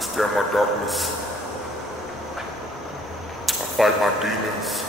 understand my darkness. I fight my demons.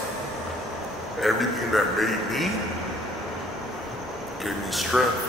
Everything that made me gave me strength.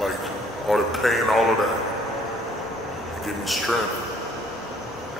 Like all the pain, all of that. It gave me strength.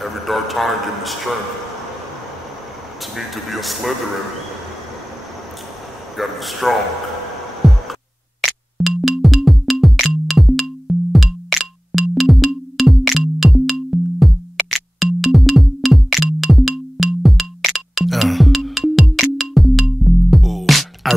Every dark time gave me strength. To me, to be a Slytherin, you gotta be strong.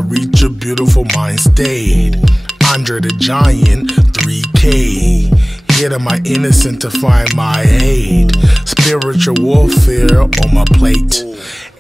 Reach a beautiful mind state. Andre the Giant, 3K. Getting my innocent to find my hate. Spiritual warfare on my plate.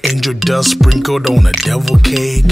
Angel dust sprinkled on a devil cake.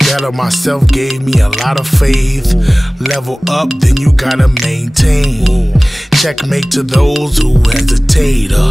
Better myself gave me a lot of faith. Level up, then you gotta maintain. Checkmate to those who hesitate. Uh.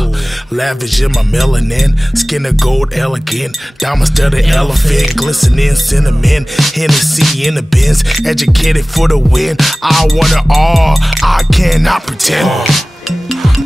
Lavish in my melanin, skin of gold, elegant. Diamond studded elephant, glistening cinnamon. Hennessy in the bins, educated for the win. I want it all, I cannot pretend.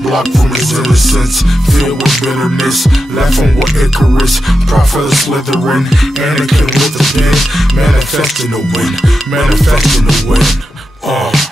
Blocked from his innocence, filled with bitterness. Laughing with Icarus, prophet Slytherin. Anakin with a pen, manifesting the win, manifesting the win. Uh.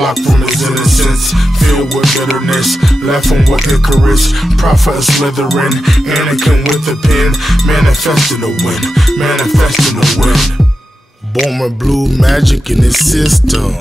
Blocked from his innocence, filled with bitterness. left Laughing with Icarus, prophet Slytherin. Anakin with a pen, manifesting the win, manifesting the win. Born with blue magic in his system.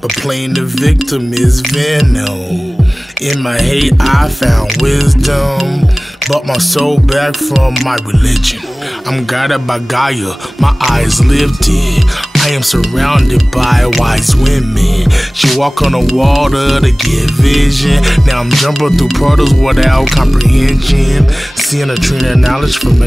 But playing the victim is venom. In my hate, I found wisdom. Bought my soul back from my religion. I'm guided by Gaia, my eyes lifted. I am surrounded by wise women. She walk on the water to get vision. Now I'm jumping through portals without comprehension. Seeing a train of knowledge from a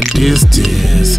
distance.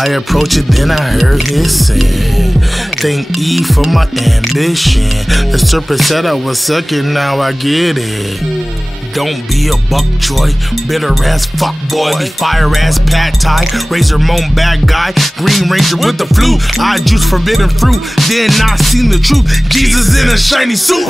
I approach it, then I heard hissing. Thank E for my ambition. The serpent said I was sucking, now I get it. Don't be a buck joy, bitter ass fuck boy, be fire ass pat tie, Razor Ramon bad guy, green ranger with the flu, I juice forbidden fruit, then not seen the truth. Jesus in a shiny suit.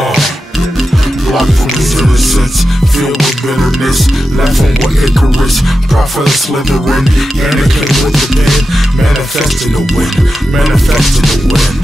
Blocked from his innocence, filled with bitterness. Laughing with Icarus, prophet of Slytherin. Anakin with the pen, manifesting the win, manifesting the win.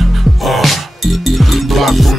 Uh. Blocked from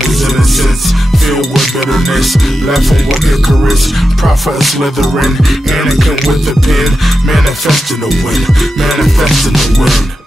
Laughing with Icarus, prophet of Slytherin. Anakin with the pen, manifesting the win, manifesting the win.